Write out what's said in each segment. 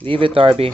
Leave it, Darby.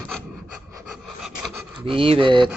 Leave it.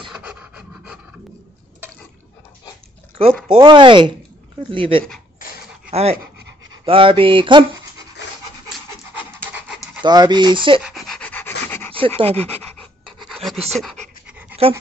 Good boy. Good, leave it. Alright. Darby, come. Darby, sit. Sit, Darby. Darby, sit. Come.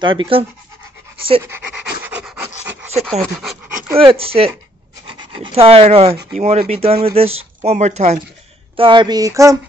Darby, come. Sit. Sit, Darby. Good, sit. You're tired, or you want to be done with this? One more time. Darby, come.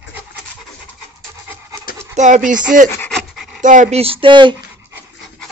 Darby, sit. Darby, stay.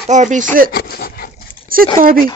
Darby, sit. Sit, Darby.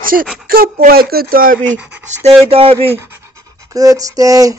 Sit. Good boy. Good, Darby. Stay, Darby. Good, stay.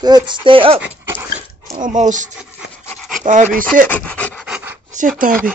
Good, stay up. Almost. Darby, sit. Sit, Darby.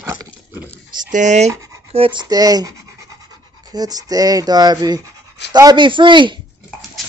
Stay. Good, stay. Good, stay, Darby. Darby, free.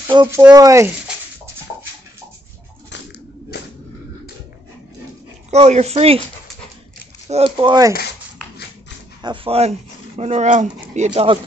Good boy. Go, you're free. Good boy. Have fun. Run around. Be a dog.